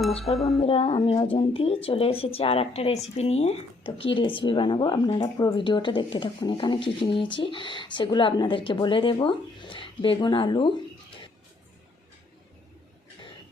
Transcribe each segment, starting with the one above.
নমস্কার বন্ধুরা, আমি অজন্তি। চলে এসেছি আর একটা রেসিপি নিয়ে। তো কি রেসিপি বানাবো আপনারা পুরো ভিডিওটা দেখতে থাকুন। এখানে কি কী নিয়েছি সেগুলো আপনাদেরকে বলে দেব। বেগুন, আলু,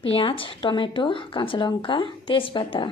পেঁয়াজ, টমেটো, কাঁচা লঙ্কা, তেজপাতা,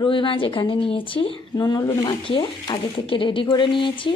রুই মাছ এখানে নিয়েছি। নুন হলুদ মাখিয়ে আগে থেকে রেডি করে নিয়েছি।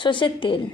সর্ষের তেল।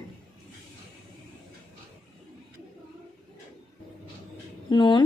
নুন,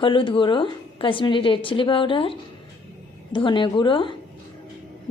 হলুদ গুঁড়ো, কাশ্মীরি রেড চিলি পাউডার, ধনে গুঁড়ো,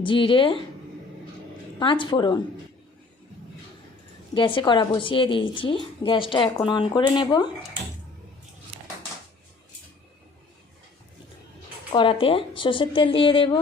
জিরে, পাঁচ ফোড়ন। গ্যাসে কড়া বসিয়ে দিয়েছি। গ্যাসটা এখন অন করে নেব। কড়াতে সর্ষের তেল দিয়ে দেব।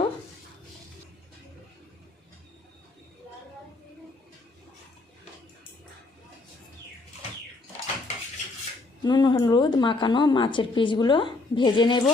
নুন হলুদ মাখানো মাছের পিসগুলো ভেজে নেব।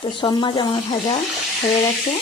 তো সব মাছ আমার ভাজা হয়ে গেছে।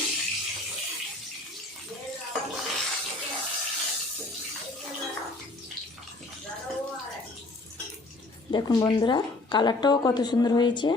দেখুন বন্ধুরা, কালারটাও কত সুন্দর হয়েছে।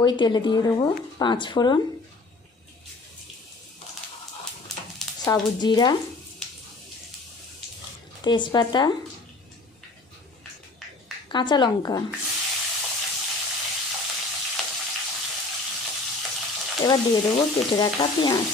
ওই তেলে দিয়ে দেবো পাঁচ ফোড়ন সাবুত জিরা, তেজপাতা, কাঁচা লঙ্কা। এবার দিয়ে দেবো কেটে রাখা পেঁয়াজ।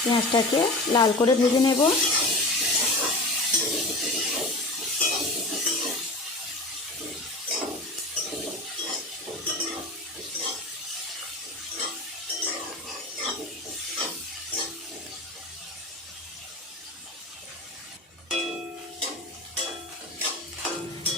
পেঁয়াজটাকে লাল করে ভেজে নেব।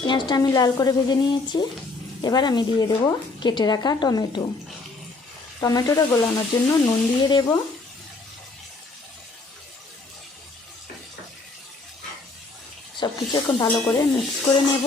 পেঁয়াজটা আমি লাল করে ভেজে নিয়েছি। এবার আমি দিয়ে দেব কেটে রাখা টমেটো। টমেটোটা গোলানোর জন্য নুন দিয়ে দেব। সব কিছু এখন ভালো করে মিক্স করে নেব।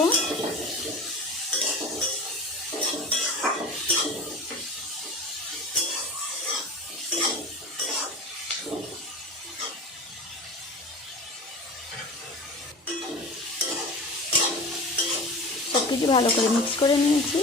সব ভালো করে মিক্স করে নিয়েছি।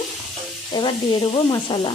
এবার দিয়ে দেবো মশলা।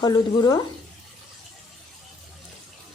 হলুদ গুঁড়ো,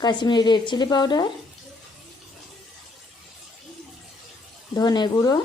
কাশ্মীরি রেড চিলি পাউডার ধনে গুঁড়ো।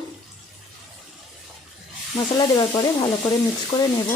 মশলা দেওয়ার পরে ভালো করে মিক্স করে নেব।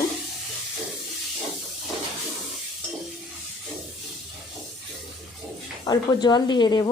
অল্প জল দিয়ে দেব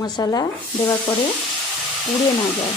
মশলা। দেওয়ার পরে পুড়ে না যায়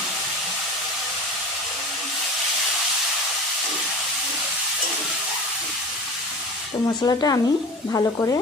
তো মশলাটা আমি ভালো করে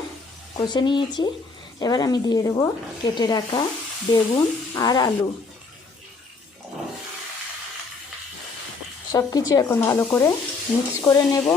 কষে নিয়েছি। এবার আমি দিয়ে দেবো কেটে রাখা বেগুন আর আলু। সব কিছু এখন ভালো করে মিক্স করে নেব।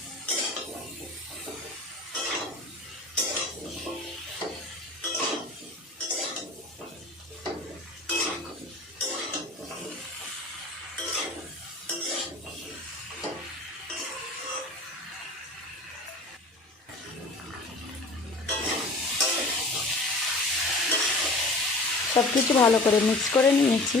সব কিছু ভালো করে মিক্স করে নিয়েছি।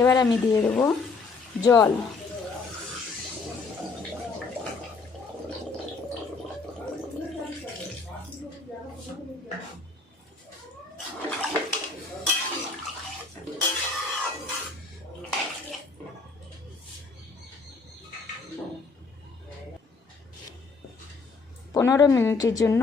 এবার আমি দিয়ে দেবো জল। পনেরো মিনিটের জন্য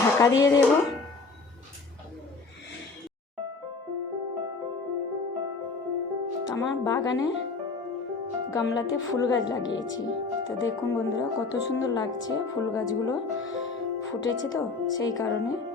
ঢাকা দিয়ে দেবো। গামলাতে ফুল গাছ লাগিয়েছি। তো দেখুন বন্ধুরা, কত সুন্দর লাগছে ফুল গাছগুলো। ফুটেছে তো, সেই কারণে।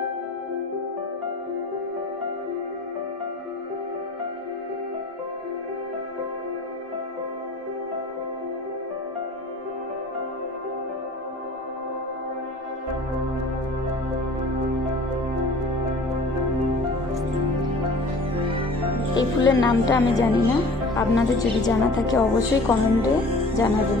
এই ফুলের নামটা আমি জানি না। আপনাদের যদি জানা থাকে, অবশ্যই কমেন্টে জানাবেন।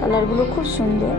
কালারগুলো খুব সুন্দর।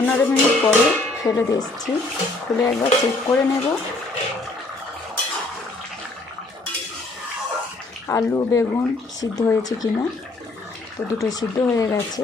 পনেরো মিনিট পরে ফেলে এসেছি। খুলে একবার চেক করে নেব। আলু, বেগুন সিদ্ধ হয়েছে কি না তো দুটো সিদ্ধ হয়ে গেছে।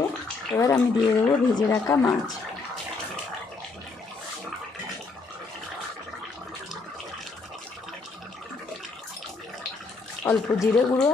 এবার আমি দিয়ে দেবো ভেজে রাখা মাছ। অল্প জিরে গুঁড়ো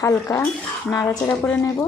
হালকা নাড়াচাড়া করে নেব।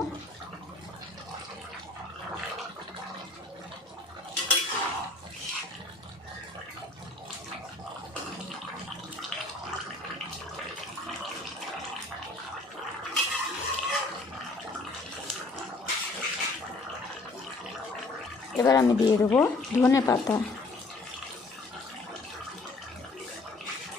এবার আমি দিয়ে দেবো ধনে পাতা।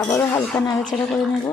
আবারও হালকা নাড়াচাড়া করে নেব।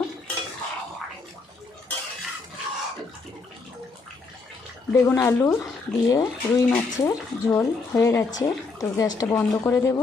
বেগুন আলু দিয়ে রুই মাছের ঝোল হয়ে গেছে। তো গ্যাসটা বন্ধ করে দেব।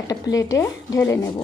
একটা প্লেটে ঢেলে নেব।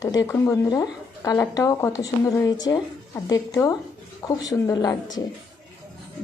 তো দেখুন বন্ধুরা, কালারটাও কত সুন্দর হয়েছে। আর দেখতেও খুব সুন্দর লাগছে।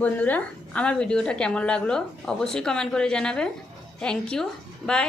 বন্ধুরা, আমার ভিডিওটা কেমন লাগল? অবশ্যই কমেন্ট করে জানাবেন থ্যাংক ইউ বাই